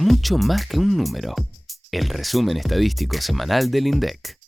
mucho más que un número. El resumen estadístico semanal del INDEC.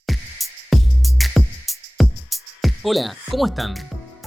Hola, ¿cómo están?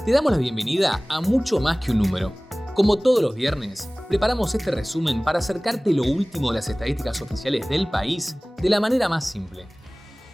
Te damos la bienvenida a Mucho más que un número. Como todos los viernes, preparamos este resumen para acercarte lo último de las estadísticas oficiales del país de la manera más simple.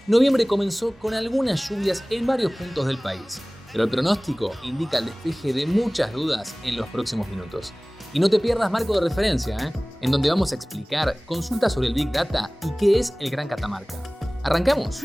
Noviembre comenzó con algunas lluvias en varios puntos del país, pero el pronóstico indica el despeje de muchas dudas en los próximos minutos. Y no te pierdas marco de referencia, ¿eh? en donde vamos a explicar consultas sobre el Big Data y qué es el Gran Catamarca. ¿Arrancamos?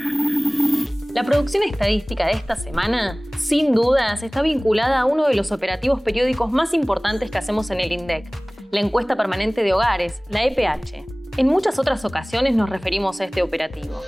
La producción estadística de esta semana, sin dudas, está vinculada a uno de los operativos periódicos más importantes que hacemos en el INDEC, la encuesta permanente de hogares, la EPH. En muchas otras ocasiones nos referimos a este operativo.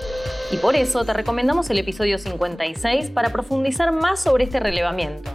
Y por eso te recomendamos el episodio 56 para profundizar más sobre este relevamiento.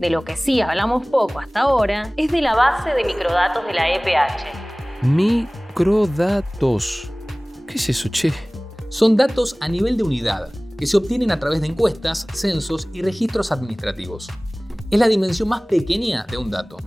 De lo que sí hablamos poco hasta ahora es de la base de microdatos de la EPH. Microdatos. ¿Qué es eso, che? Son datos a nivel de unidad que se obtienen a través de encuestas, censos y registros administrativos. Es la dimensión más pequeña de un dato.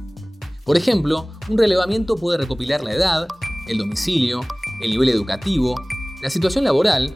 Por ejemplo, un relevamiento puede recopilar la edad, el domicilio, el nivel educativo, la situación laboral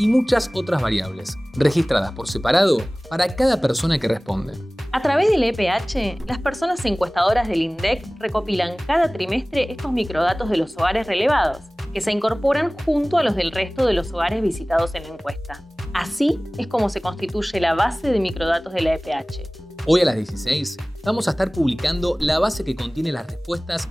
y muchas otras variables, registradas por separado para cada persona que responde. A través del EPH, las personas encuestadoras del INDEC recopilan cada trimestre estos microdatos de los hogares relevados, que se incorporan junto a los del resto de los hogares visitados en la encuesta. Así es como se constituye la base de microdatos de la EPH. Hoy a las 16 vamos a estar publicando la base que contiene las respuestas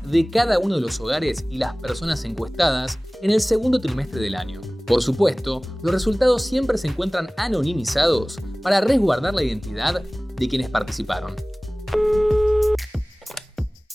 de cada uno de los hogares y las personas encuestadas en el segundo trimestre del año. Por supuesto, los resultados siempre se encuentran anonimizados para resguardar la identidad de quienes participaron.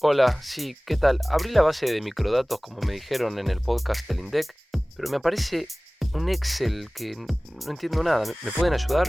Hola, sí, ¿qué tal? Abrí la base de microdatos como me dijeron en el podcast del INDEC, pero me aparece un Excel que no entiendo nada. ¿Me pueden ayudar?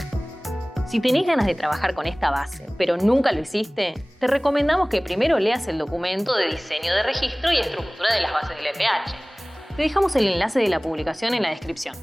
Si tenés ganas de trabajar con esta base, pero nunca lo hiciste, te recomendamos que primero leas el documento de diseño de registro y estructura de las bases del EPH. Te dejamos el enlace de la publicación en la descripción.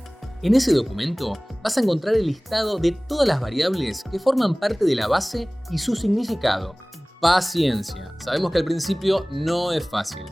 En ese documento vas a encontrar el listado de todas las variables que forman parte de la base y su significado. Paciencia, sabemos que al principio no es fácil,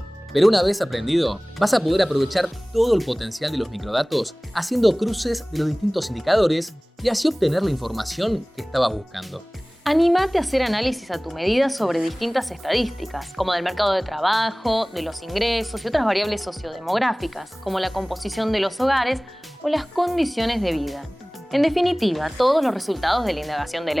pero una vez aprendido, vas a poder aprovechar todo el potencial de los microdatos haciendo cruces de los distintos indicadores y así obtener la información que estabas buscando. Anímate a hacer análisis a tu medida sobre distintas estadísticas, como del mercado de trabajo, de los ingresos y otras variables sociodemográficas, como la composición de los hogares o las condiciones de vida. En definitiva, todos los resultados de la indagación del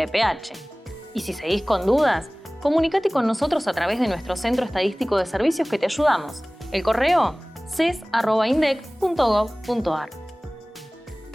EPH. Y si seguís con dudas, comunícate con nosotros a través de nuestro Centro Estadístico de Servicios que te ayudamos. El correo ces.indec.gov.ar.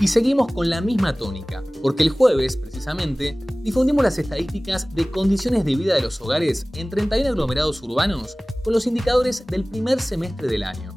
Y seguimos con la misma tónica, porque el jueves, precisamente, difundimos las estadísticas de condiciones de vida de los hogares en 31 aglomerados urbanos con los indicadores del primer semestre del año.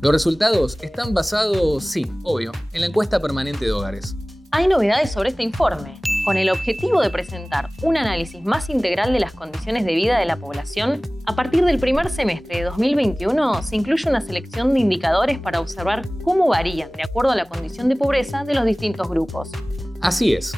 Los resultados están basados, sí, obvio, en la encuesta permanente de hogares. Hay novedades sobre este informe con el objetivo de presentar un análisis más integral de las condiciones de vida de la población, a partir del primer semestre de 2021 se incluye una selección de indicadores para observar cómo varían de acuerdo a la condición de pobreza de los distintos grupos. Así es.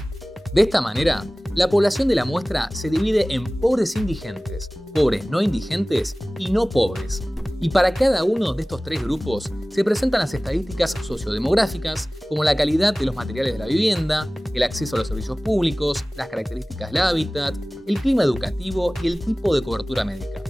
De esta manera, la población de la muestra se divide en pobres indigentes, pobres no indigentes y no pobres, y para cada uno de estos tres grupos se presentan las estadísticas sociodemográficas, como la calidad de los materiales de la vivienda, el acceso a los servicios públicos, las características del hábitat, el clima educativo y el tipo de cobertura médica.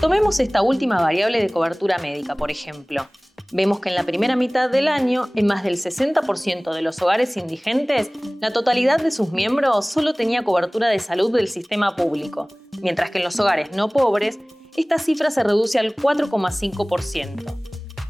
Tomemos esta última variable de cobertura médica, por ejemplo. Vemos que en la primera mitad del año, en más del 60% de los hogares indigentes, la totalidad de sus miembros solo tenía cobertura de salud del sistema público, mientras que en los hogares no pobres esta cifra se reduce al 4,5%.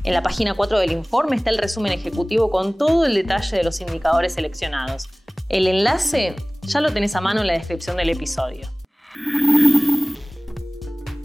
En la página 4 del informe está el resumen ejecutivo con todo el detalle de los indicadores seleccionados. El enlace ya lo tenés a mano en la descripción del episodio.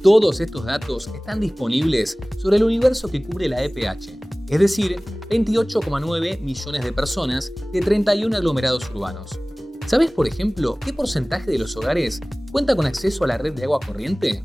Todos estos datos están disponibles sobre el universo que cubre la EPH, es decir, 28,9 millones de personas de 31 aglomerados urbanos. ¿Sabes, por ejemplo, qué porcentaje de los hogares cuenta con acceso a la red de agua corriente?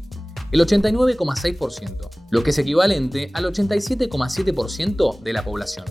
el 89,6%, lo que es equivalente al 87,7% de la población.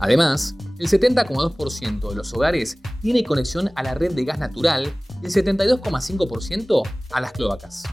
Además, el 70,2% de los hogares tiene conexión a la red de gas natural y el 72,5% a las cloacas.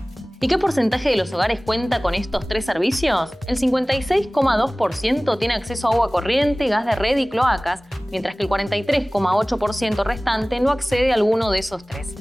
¿Y qué porcentaje de los hogares cuenta con estos tres servicios? El 56,2% tiene acceso a agua corriente, gas de red y cloacas, mientras que el 43,8% restante no accede a alguno de esos tres.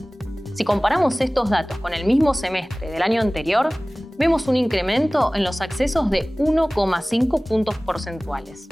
Si comparamos estos datos con el mismo semestre del año anterior, vemos un incremento en los accesos de 1,5 puntos porcentuales.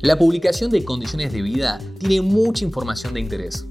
La publicación de condiciones de vida tiene mucha información de interés.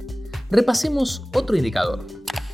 Repasemos otro indicador,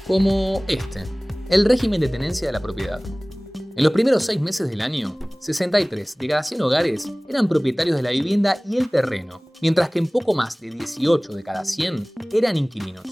como este, el régimen de tenencia de la propiedad. En los primeros seis meses del año, 63 de cada 100 hogares eran propietarios de la vivienda y el terreno, mientras que en poco más de 18 de cada 100 eran inquilinos.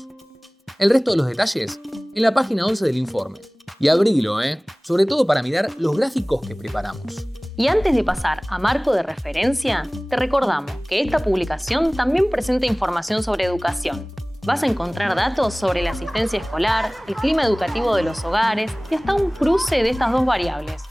El resto de los detalles en la página 11 del informe. Y abrilo, ¿eh? Sobre todo para mirar los gráficos que preparamos. Y antes de pasar a marco de referencia, te recordamos que esta publicación también presenta información sobre educación. Vas a encontrar datos sobre la asistencia escolar, el clima educativo de los hogares y hasta un cruce de estas dos variables.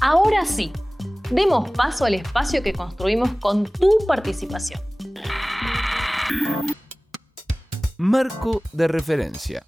Ahora sí, demos paso al espacio que construimos con tu participación. Marco de referencia.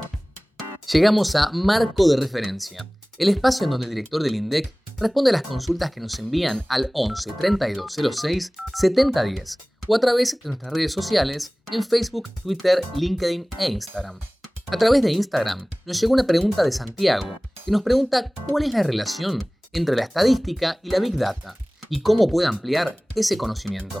Llegamos a Marco de referencia, el espacio en donde el director del INDEC responde a las consultas que nos envían al 11 32 06 70 10 o a través de nuestras redes sociales en Facebook, Twitter, LinkedIn e Instagram. A través de Instagram nos llegó una pregunta de Santiago que nos pregunta cuál es la relación entre la estadística y la Big Data y cómo puede ampliar ese conocimiento.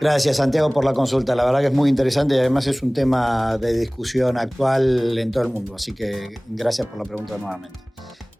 Gracias Santiago por la consulta, la verdad que es muy interesante y además es un tema de discusión actual en todo el mundo, así que gracias por la pregunta nuevamente.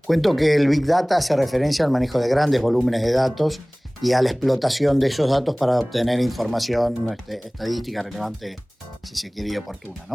Cuento que el Big Data hace referencia al manejo de grandes volúmenes de datos y a la explotación de esos datos para obtener información este, estadística relevante, si se quiere, y oportuna.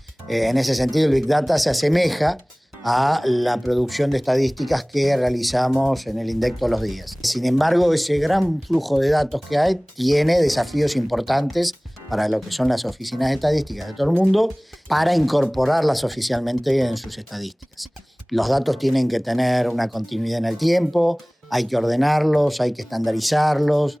Eh, en ese sentido, el Big Data se asemeja a la producción de estadísticas que realizamos en el INDEC todos los días. Sin embargo, ese gran flujo de datos que hay tiene desafíos importantes para lo que son las oficinas estadísticas de todo el mundo, para incorporarlas oficialmente en sus estadísticas. Los datos tienen que tener una continuidad en el tiempo, hay que ordenarlos, hay que estandarizarlos,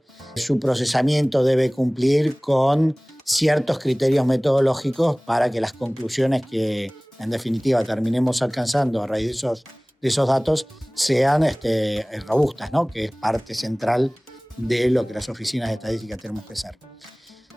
su procesamiento debe cumplir con ciertos criterios metodológicos para que las conclusiones que en definitiva terminemos alcanzando a raíz de esos, de esos datos sean este, robustas, ¿no? que es parte central de lo que las oficinas de estadística tenemos que hacer.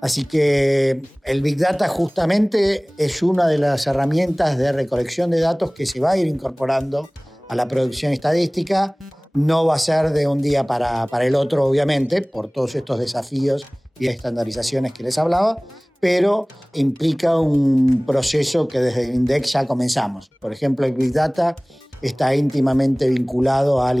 Así que el Big Data justamente es una de las herramientas de recolección de datos que se va a ir incorporando a la producción estadística no va a ser de un día para, el otro, obviamente, por todos estos desafíos y estandarizaciones que les hablaba, pero implica un proceso que desde el INDEX ya comenzamos. Por ejemplo, el Big Data está íntimamente vinculado a la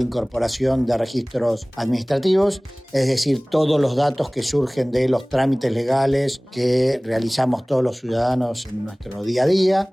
incorporación de registros administrativos, es decir, todos los datos que surgen de los trámites legales que realizamos todos los ciudadanos en nuestro día a día,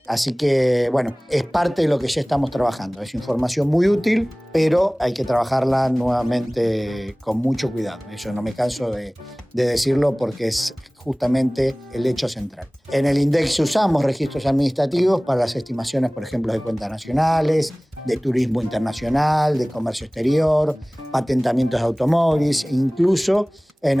Así que, bueno, es parte de lo que ya estamos trabajando. Es información muy útil, pero hay que trabajarla nuevamente con mucho cuidado. Eso no me canso de, decirlo porque es justamente el hecho central. En el INDEX usamos registros administrativos para las estimaciones, por ejemplo, de cuentas nacionales, de turismo internacional, de comercio exterior, patentamientos de automóviles, incluso en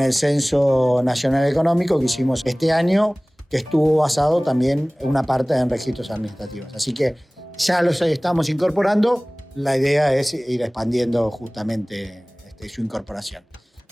el Censo Nacional Económico que hicimos este año que estuvo basado también en una parte en registros administrativos. Así que ya los estamos incorporando, la idea es ir expandiendo justamente este, su incorporación.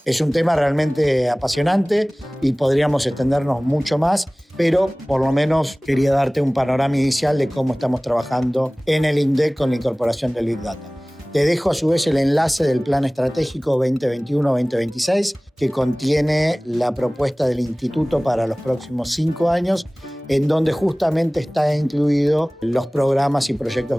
Es un tema realmente apasionante y podríamos extendernos mucho más, pero por lo menos quería darte un panorama inicial de cómo estamos trabajando en el INDEC con la incorporación del Big Data. Te dejo a su vez el enlace del Plan Estratégico 2021-2026 que contiene la propuesta del Instituto para los próximos cinco años, en donde justamente está incluido los programas y proyectos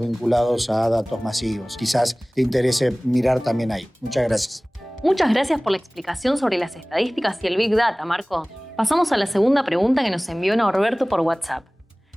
vinculados a datos masivos. Quizás te interese mirar también ahí. Muchas gracias. Muchas gracias por la explicación sobre las estadísticas y el Big Data, Marco. Pasamos a la segunda pregunta que nos envió Norberto por WhatsApp.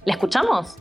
¿La escuchamos?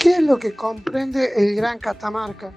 ¿Qué es lo que comprende el Gran Catamarca?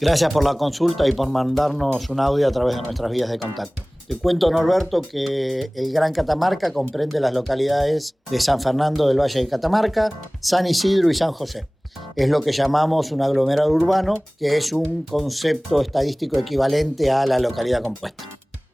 Gracias por la consulta y por mandarnos un audio a través de nuestras vías de contacto. Te cuento, Norberto, que el Gran Catamarca comprende las localidades de San Fernando del Valle de Catamarca, San Isidro y San José. Es lo que llamamos un aglomerado urbano, que es un concepto estadístico equivalente a la localidad compuesta.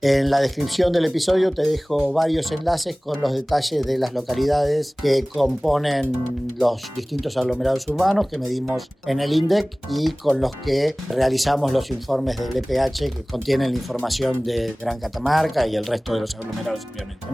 En la descripción del episodio te dejo varios enlaces con los detalles de las localidades que componen los distintos aglomerados urbanos que medimos en el INDEC y con los que realizamos los informes del EPH que contienen la información de Gran Catamarca y el resto de los aglomerados, obviamente.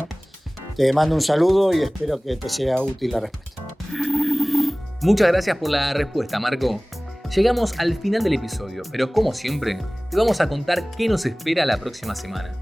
Te mando un saludo y espero que te sea útil la respuesta. Muchas gracias por la respuesta, Marco. Llegamos al final del episodio, pero como siempre, te vamos a contar qué nos espera la próxima semana.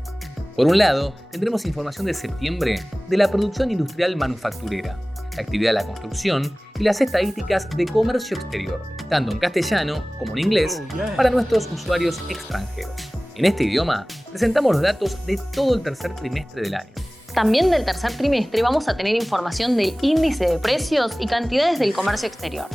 Por un lado, tendremos información de septiembre de la producción industrial manufacturera, la actividad de la construcción y las estadísticas de comercio exterior, tanto en castellano como en inglés, para nuestros usuarios extranjeros. En este idioma, presentamos los datos de todo el tercer trimestre del año. También del tercer trimestre vamos a tener información del índice de precios y cantidades del comercio exterior.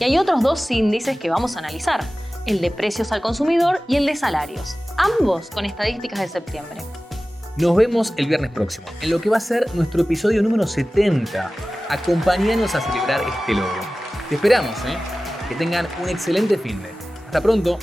Y hay otros dos índices que vamos a analizar, el de precios al consumidor y el de salarios, ambos con estadísticas de septiembre. Nos vemos el viernes próximo, en lo que va a ser nuestro episodio número 70. Acompáñanos a celebrar este logro. Te esperamos, ¿eh? Que tengan un excelente fin de. Hasta pronto.